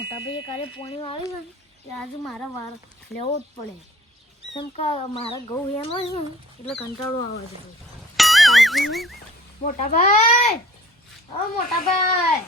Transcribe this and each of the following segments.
મોટા ભાઈએ કાલે પોણી વાળ્યું ને તે આજે મારા વાર લેવો જ પડે. કેમ કે મારા ઘઉં એમ હોય છે ને એટલે કંટાળો આવે છે. મોટા ભાઈ ઓ મોટા ભાઈ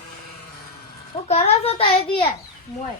શું કરો છો તારે યાર? મોય.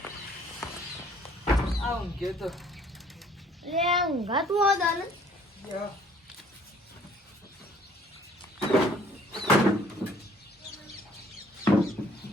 આ ઊંઘ્યો તો. લે ઊંઘાતું હોય દાને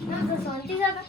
ના તો શાંતિ છે કાકા?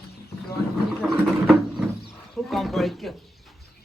શું કામ પડી ગયો.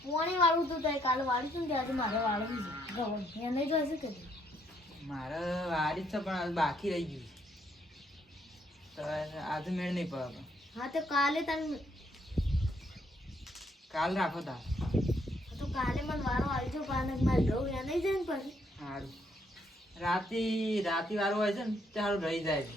પોણી વાળું તું તારે કાલે વાળું હતું ને આજે મારે વાળું છે. ઘઉં એને જોઈશે કે મારે વાળી જ છે પણ બાકી રહી ગયું તો આજે મેળ નહીં પડે હા તો કાલે તને કાલ રાખો તાર. તો કાલે મને વારો આવી જો પાને મારે ઘઉં એને જાય ને પછી. સારું. રાતે રાતે વાળું હોય છે ને તે સારું રહી જાય છે.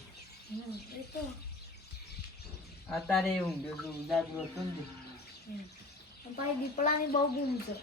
તો. અત્યારે ઊંઘ્યો છું ઉદાસ હતો ને. તે. પછી દીપડાની બહુ બૂમ છે.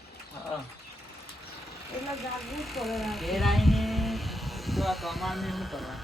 એટલે જાગવું જ પડે ઘેરાઈને ઘેર તો આ કમાણને શું કરવા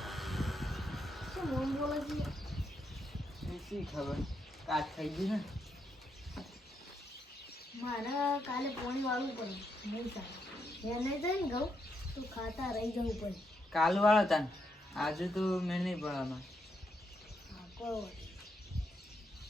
શું મમ બોલે છે? શી ખબર? કાચ થઈ ગયું ને? મારે કાલે પોણી વાળવું પડે નહીં સારું એને જાય ને ઘઉં તો ખાતા રહી જવું પડે. કાલ વાળો તાન. આજે તો મેળ નહીં પડવાનો.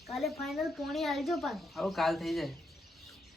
કાલે ફાઇનલ પોણી આવી જો પાછું. હવે કાલ થઈ જાય.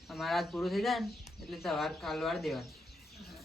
અમારા હાથ પૂરું થઈ જાય ને એટલે સવાર કાલ વાળ દેવાનું. હા,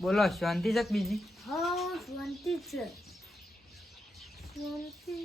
બોલો શાંતિ છે બીજી? હા શાંતિ છે. શાંતિ.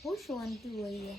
હું શાંતિ હોય હોય?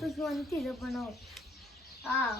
તો શાંતિ છે પણ આ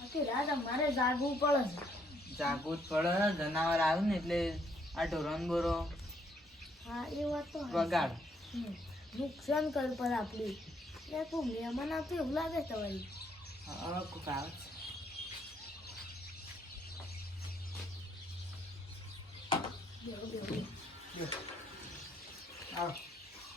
આખી રાત અમારે જાગવું પડે છે. જાગવું જ પડે જનાવર આવ્યું ને એટલે આ ઢોરણ બોરો. હા એ વાત તો વગાડ. નુકસાન કર પર આપણી. એટલે કોઈ મહેમાન આવતો એવું લાગે તમારી હા કોક આવે છે.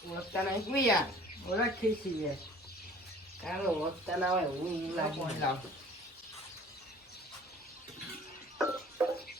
ઓળખતા નહીં યાર ઓળખી છીએ કારણ ઓળખતા ના હોય હું લાગુ લાવ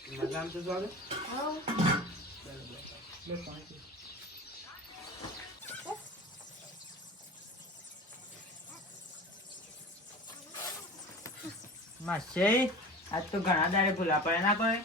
મજામાં તો જોડે હા લે માસી આજ તો ઘણા દાડે ભૂલા પડે ના પડે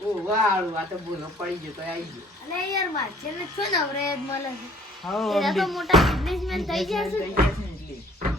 ઓ વાળું આ તો ભૂલો પડી ગયો આવી ગયો. અને યાર માછે ને છો ને જ મળે છે હો તો મોટા બિઝનેસમેન થઈ ગયા ગયા એટલે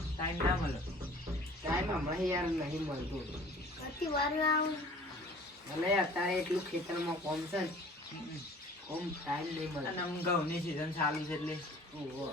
ટાઈમ ના મળે. ટાઈમ હમણાં યાર નહીં મળતું. કતી વાર આવે? યાર અત્યારે એટલું ખેતરમાં કોમ છે ને કોમ ટાઈમ નહીં મળે અને આમ ઘઉંની સીઝન ચાલુ છે એટલે. ઓહો.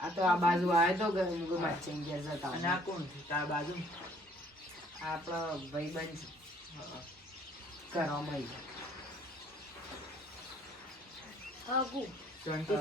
આ તો આ બાજુ આવ્યો તો ઘઉં હું માછી ઘેર જતા. અને આ કોણ છે? તાર બાજુ? આપણો ભાઈબંધ કરવામાં આવી જાય શાંતિ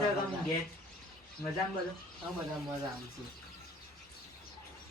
મજામાં બધું? આ બધા મજા આમ છે.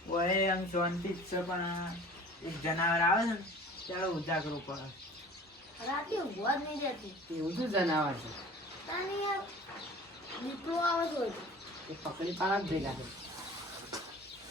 ઓય આમ શાંતિ જ છે પણ એક જનાવર આવે છે ને ચાલો ઉજાગરો પડે. રાતે ઊંઘવા જ નહીં જતી એવું શું જનાવર છે. તાની દીપડો આવે છે. એ પકડી પાડા જ ભેગા છે અને આ તો હું પકડવાની તો વાત કરે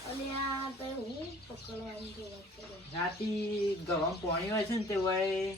રાતી ગવામાં પાણી હોય છે ને તે હોય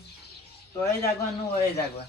તોય જાગવાનું હોય જાગવા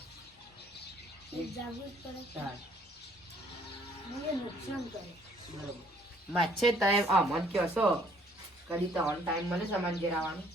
એ જાગવું જ પડે ચાલ મને નુકસાન કરે. બરોબર. માછે ટાઈમ અમન કહો છો. કદી તમારો ટાઈમ મળે સમાન ઘેર આવવાનું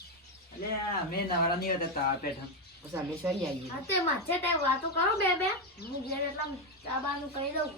એટલે અમે નવરા નહીં હતા તાવા પેઠા. પછી અમે સરી આવીએ. હા તે માછે ટાઈમ વાતો કરો બે બે. હું ઘેર એટલા ચા બાનું કહી દઉં.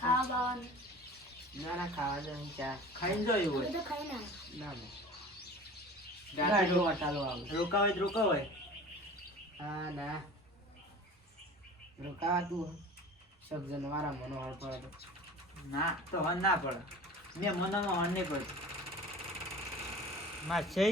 ખાવા બાવાનું. ના ના ખાવા નહીં ચા ખાઈને જોયું હોય. તો ખાઈ ના. ના ના તો વટાલો આવે. તો રોકાવાય. હા ના. રોકાવાતું સબ જનવારા મનોહર પડે ના તો હન ના પડે. મેં મનોમાં હન નહીં પડતું માં છે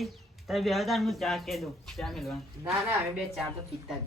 તારે બે હતા હું ચા કે દઉં. ચા મેળવા ના ના હવે બે ચા તો પીતા જ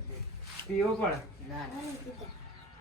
પીવો પડે. ના ના.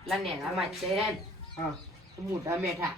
પેલા નેના માછે રે ને. હા. મોઢા મેઠા.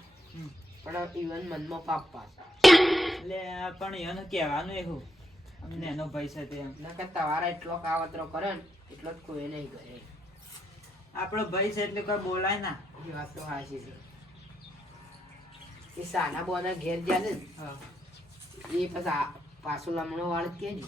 પણ ઇવન મનમાં પાપ પાછા. એટલે પણ એને કહેવાનું એવું અમને એનો ભાઈ છે તે નકર તમારા એટલો કાવતરો કરે ને એટલો જ કોઈ નહીં કરે. આપણો ભાઈ છે એટલે કોઈ બોલાય ના. એ વાત તો સાચી છે. એ સાના બોના ઘેર ગયા ને એ પછી પાછું લમણો વાળ કે ને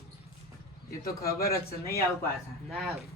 એ તો ખબર જ છે નહીં આવું પાછા. ના આવે.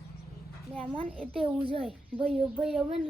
મહેમાન એ તો એવું જ હોય. ભાઈઓ ભાઈઓ બન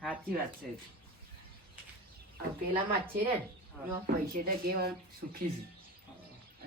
સાચી વાત છે. આ જ છે ને. પૈસે તો કેમ આમ સુખી છું.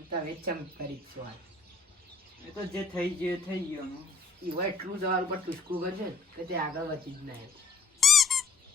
તમે ચમ કરી છો હાલ એ તો જે થઈ ગયું થઈ ગયું. એવા એટલું સવાલ પર ટુસકું કરશે કે તે આગળ વધી જ નહીં.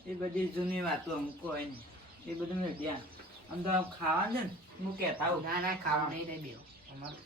એ બધી જૂની વાતો અમુક હોય ને. એ બધું મેં ધ્યાન. આમ તો આમ ખાવાનું છે ને. હું કહેતા આવું ના ના ખાવા નહીં રે બેવ. અમારે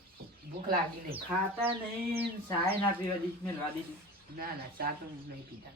ભૂખ લાગી નહીં. ખાતા નહીં. ચાય ના પીવા દીધી મેળવા દીધી. ના ના ચા તો નહીં પીતા.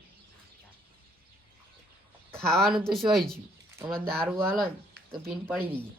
ખાવાનું તો શું છે હમણાં દારૂ હાલો ને તો પીન પડી રહીએ.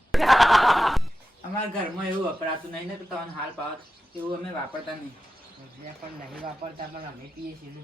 અમારા ઘરમાં એવું વપરાતું નહીં ને તો તમને હાલ પાવત એવું અમે વાપરતા નહીં. પણ નહીં વાપરતા પણ અમે પીએ છીએ ને.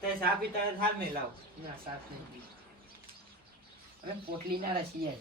તે સા પીતા હાલ મેલાવ. ના સાફ નહીં અમે પોટલીના રસીએ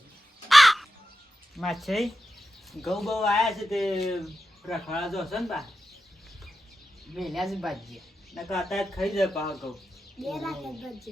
માછે ઘઉં બહુ આયા છે તે રખવાડા જો હશે ને બા? મેલ્યા છે ભાજી નકર અત્યારે ખાઈ જાય પા ઘઉં.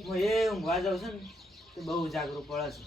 હું એ ઊંઘવા જાઉં છું ને. તે બહુ જાગૃત પડે છે.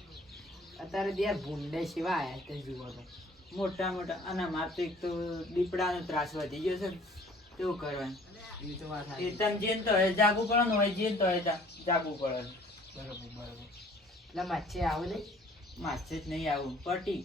અત્યારે બે ભૂંડે સિવાય આયા તે જુઓ તો મોટા મોટા અને મારે તો એક તો દીપડાનો ત્રાસ વધી ગયો છે ને કેવું કરવાનું? એ તો વાત એ તમે જેન તો હોય જાગવું પડે ને હોય જેન તો જાગવું પડે બરોબર બરોબર. એટલે માછે આવું નહીં. માછે જ નહીં આવું પટી.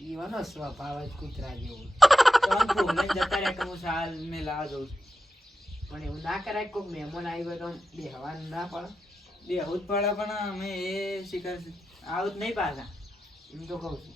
ઈવાનો સ્વભાવ જ કૂતરા જેવું જતા કે હું સાલ મેલા જઉં છું. પણ એવું ના કરાય કોઈક મહેમાન આવી હોય તો બેહવાનું ના પડે. બેહવું જ પાડા પણ અમે એ શિકાર આવું જ નહીં પાડતા. એમ તો કહું છું.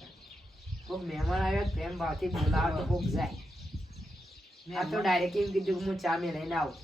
કોઈક મહેમાન આવ્યો પ્રેમ ભાવથી બોલાવ તો કોઈક જાય. આ તો ડાયરેક્ટ એમ કીધું કે હું ચા મેં લઈને આવું.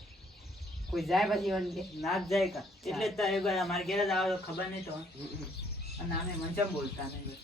કોઈ જાય પછી ના જ જાય કા. એટલે તો એ બધા અમારે ઘેર જ આવે તો ખબર નહીં તો. અને અમે મને ચમ બોલતા નહીં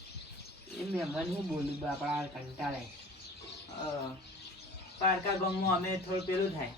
એ મહેમાન હું બોલું? બાપડા કંટાળે. પારકા ગામમાં અમે થોડું પેલું થાય.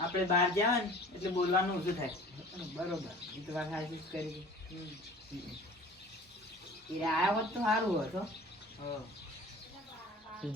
આપણે બહાર જાવ ને એટલે બોલવાનું ઓછું થાય. બરોબર. એ તો વાત કરી. એ આવ્યા હોત તો સારું હતો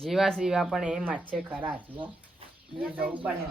જીવા સીવા પણ એમ જ છે ખરા જ હો. એ જવું પડે.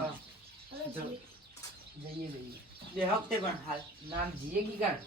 જઈએ જઈએ. બે હપ્તે પણ હાલ. નામ જીએ કી કણ?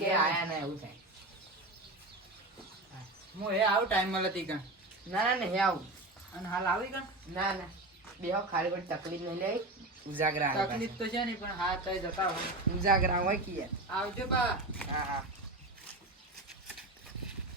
કે આયા ના એવું થાય. હું એ આવું ટાઈમ મળે તી કણ? ના ના નહીં આવું. અને હાલ આવી કણ? ના ના. બે ખાલી પણ તકલીફ નહીં લે. ઉજાગરા તકલીફ તો છે ને પણ હા તો જતા હોય. ઉજાગરા હોય કે યાર? આવજો બા. હા હા.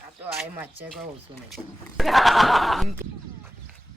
આ તો આ માછે કોઈ ઓછું નહીં.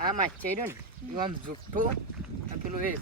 આ માછે રહ્યો ને એવું આમ જુઠ્ઠું. અને પેલું એ.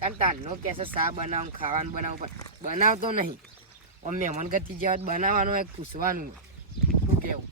કારણ તારનો કહેશે શા બનાવું ખાવાનું બનાવું પણ બનાવતો નહીં. આમ મહેમાન ગતિ જેવા બનાવવાનું હોય પૂછવાનું હોય. શું કેવું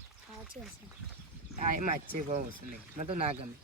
હા એ માછે કહું ઓછું નહીં. મને તો ના ગમે.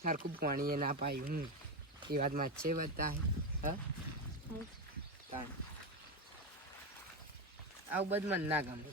સરખું પાણી ના પાયું હું એ વાત બતા હા? તાણ. આવું બધું મને ના ગમે.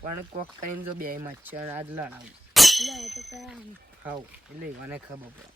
પણ કોક કરીને જો બે મચ્છર આજ લડાવું. ખાવ એટલે મને ખબર પડે.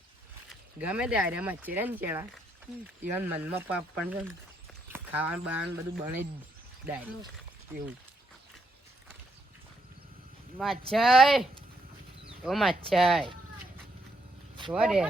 ગમે તે આરે મચ્છર ને ચેડા. ઇવન મનમાં પાપ પણ છે ખાવાનું બાવાનું બધું બને જ ડાયરી એવું. મચ્છર ઓ માછાઈ. છે. રે.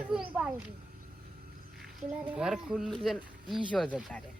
ઘર ખુલ્લું છે ઈ શો જતા રે.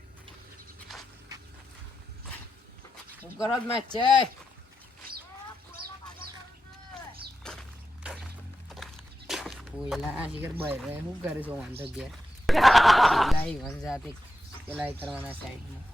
શું કરો છો માછાઈ કોઈલા શિખર બહાર શું કરે છો વાંધો ઘેર. પેલા ઈ વન જાતે પેલા એ કરવાના સાઈડમાં.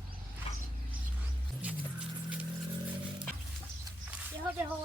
બેહો બેહો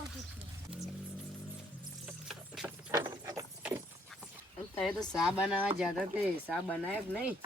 વાંચું તો સા બનાવવા જતા તે સા બનાય કે નહીં.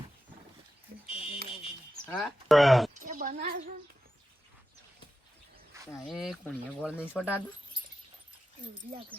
હા? એ બનાવે છે એ કોણીએ ગોળ નહીં છોટાતું? લાગે.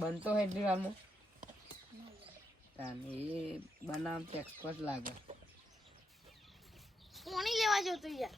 બનતો હે એટલી વારમાં. તાને એ બનાવ તો એક્સપર્ટ લાગે. કોણી લેવા જતું યાર?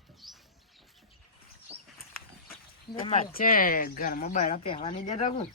એમાં છે ઘરમાં બહાર પહેવાની જતા હું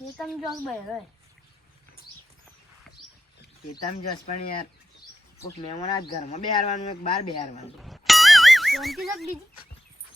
હું જોશ ભાઈ જો બહેરો હોય. એ તમે જસ પણ યાર કોઈક મહેમાન આ ઘરમાં બેહારવાનું એક બહાર બેહારવાનું. શાંતિ રાખ બીજી?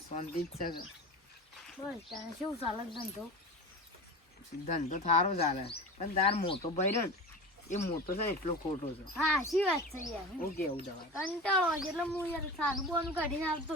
શાંતિ જ છે બોલ તને શું ચાલે ધંધો? ધંધો થારો ચાલે. પણ તાર મોટો ભાઈ રહ્યો એ મોટો છે એટલો ખોટો છે. હા શી વાત છે યાર? હું કેવું દવા કંટાળો એટલે હું યાર સારું બોનું કાઢીને આવતો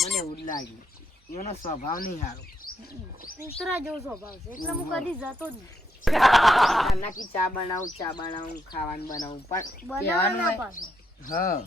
મને એવું લાગ્યું. એનો સ્વભાવ નહીં સારો. કૂતરા જેવો સ્વભાવ છે. એટલે હું કદી જતો જ નહીં. નાખી ચા બનાવું ચા બનાવું ખાવાનું બનાવું પણ બનાવવા કહેવાનું ના હોય. પાછું. હા.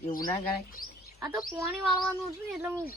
એવું ના કરાય? આ તો પોણી વાળવાનું હતું એટલે હું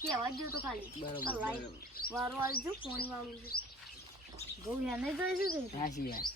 કહેવા જ તો ખાલી. બરોબર, તો લાઈ બરોબર. વારું આવજો પોણી વાળું છે ઘઉં એને જોઈશું કે સાચી વાત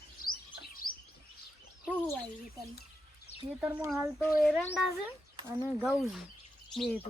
શું શું આવી ખેતરમાં ખેતરમાં હાલ તો એરંડા છે અને ઘઉં છે બે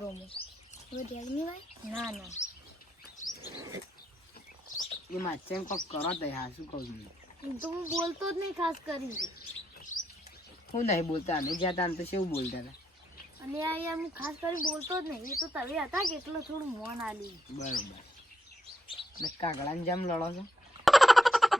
ભાઈ ના ના. એ માછે કોક કરો દયા શું કહું છું? તો બોલતો જ નહીં ખાસ કરી હું નહીં બોલતા અમે જ્યાં તા તો શું બોલતા હતા? અને આ હું ખાસ કરી બોલતો જ નહીં એ તો તમે હતા કે એટલો થોડું મોન આલી. બરોબર. ને કાગડાને જેમ લડો છો?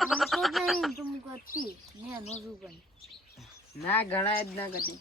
બોલતો જ નહીં તું કરતી. મેં એનો શું કરી ના ગણાય જ ના કરતી.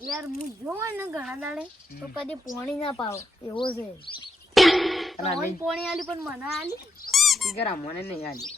યાર હું જોવા ને ઘણા દાડે તો કદી પોણી ના પાવ એવો છે. પોણી આલી પણ મને આલી. શીખર મને નહીં આલી.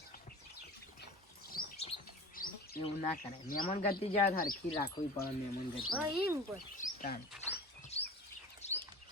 એવું ના કરે. મહેમાન ગતિ જ્યાં હરખી રાખવી પડે મહેમાન ગતિ. હા એમ પણ. તાણ.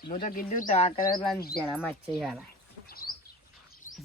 હું તો કીધું તો આ કલર પ્લાન જણામાં જ છે યાર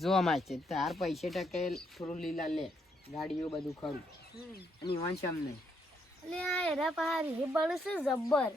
જોવામાં છે. તાર પૈસે ટકે થોડું લીલા લે. ગાડીઓ બધું ખરું. અને એમ નહીં એટલે આ એરા પાર એ બળ છે જબ્બર.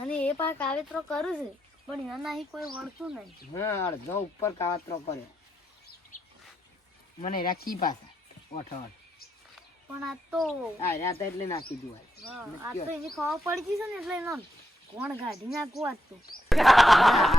અને એ પાર કાવેતરો કરું છે. પણ એના કોઈ વળતું નહીં. હા અડધો ઉપર કાવેતરો કર્યો મને રાખી પાછા. ઓઠ ઓઠ. પણ આ તો આ રાત એટલે નાખી દઉં આ તો એની ખબર પડી ગઈ છે ને એટલે એનો કોણ ગાડી ના આજ તો?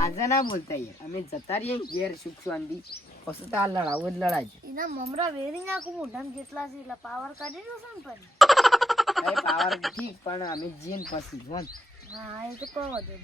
આજે ના બોલતા યાર અમે જતા રહીએ ઘેર સુખ શાંતિ પછી તો આ લડાવું જ લડાય એના મમરા વેરી નાખું મોઢામાં જેટલા છે એટલે પાવર કાઢી દો ને પણ એ ઠીક પણ અમે જીન પછી જોન હા એ તો કહો દે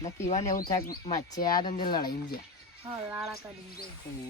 ને પીવાને એવું થાય માછે આ તો લડાઈ ગયા. હા લાળા કરી દે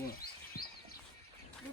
એ.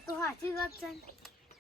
તો સાચી વાત છે.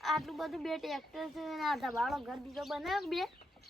આટલું બધું બે ટ્રેક્ટર છે અને આ ધબાળો ઘર બીજો બનાવ બે.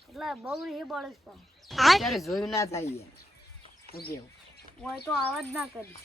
એટલે બહુ રે બળે જ પણ. અત્યારે જોયું ના થાય યાર શું કેવું? હોય તો આવા જ ના કરી.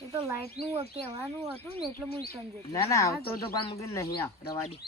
એ. તો લાઇટનું કહેવાનું હતું ને એટલે હું સમજે ના ના આવતો તો પણ મૂકી નહીં આ રવાડી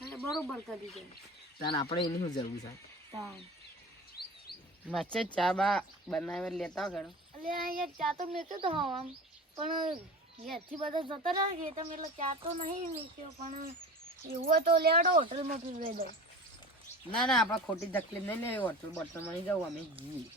એટલે બરોબર કરી દે. તાન આપણે એની શું જરૂર છે? તાન. વચ્ચે ચા બા બનાવે લેતા ઘણો એટલે અહીંયા ચા તો મેક્યો તો હવા આમ. પણ ઘેરથી બધા જતા રહ્યા કે તમે એટલે ચા તો નહીં મેક્યો પણ એવું તો લેવડો હોટલમાં પીવડાવી દઉં. ના ના આપણે ખોટી તકલીફ નહીં લેવી હોટલ બોટલમાં નહીં જવું અમે જઈએ.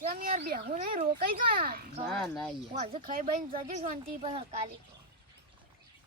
કેમ યાર બેહું નહીં રોકાઈ જો. ના ના યાર. હજુ ખાઈ બાઈને જજે શાંતિ પર કાલે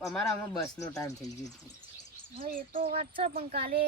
અમારા આમાં બસનો ટાઈમ થઈ ગયો. છે. હા એ તો વાત છે પણ કાલે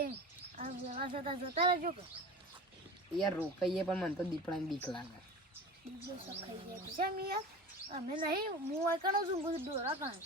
આ વેલા થતા જતા રહેજો કે. યાર રોકાઈએ પણ મને તો દીપડાને બીક લાગે. બીજો શોખ ખાઈ છે મી યાર. અમે નહીં હું વાંકણો છું બધું દોરા કાણ.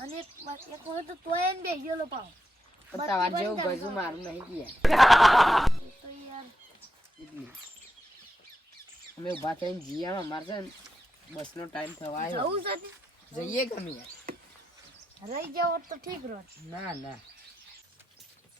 અને એક એક વખત તો તોય એને બે ગયેલો પાવ. તમારે જેવું ગજું મારું નહીં કે. તો યાર. એટલે. અમે ઊભા થઈને જઈએ અમારે છે બસ બસનો ટાઈમ થવા આવ્યો જવું છે જઈએ ગમે. યાર રહી જાવ તો ઠીક રહો. ના ના.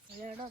રેડો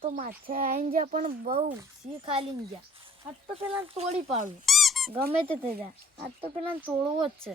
તો. માછા આવીને જા પણ બહુ સી ખાલી જા આજ તો પેલા તોડી પાડું. ગમે તે થઈ જાય. આજ તો પેલા તોડવો જ છે.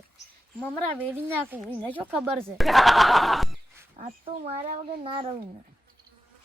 મમરા વેડી નાખું. એને શું ખબર છે? આજ તો મારા વગર ના રહું ને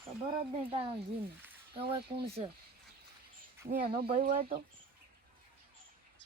ખબર જ નહીં તારા જીને. તો હવે કોણ છે? ને એનો ભાઈ હોય તો?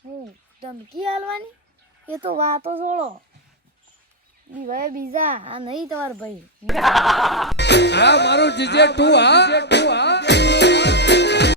હું? ધમકી હાલવાની? એ તો વાતો છોડો. ભાઈ બીજા, આ નહીં તમારા ભાઈ. હા, મારો જીજે તું, હા.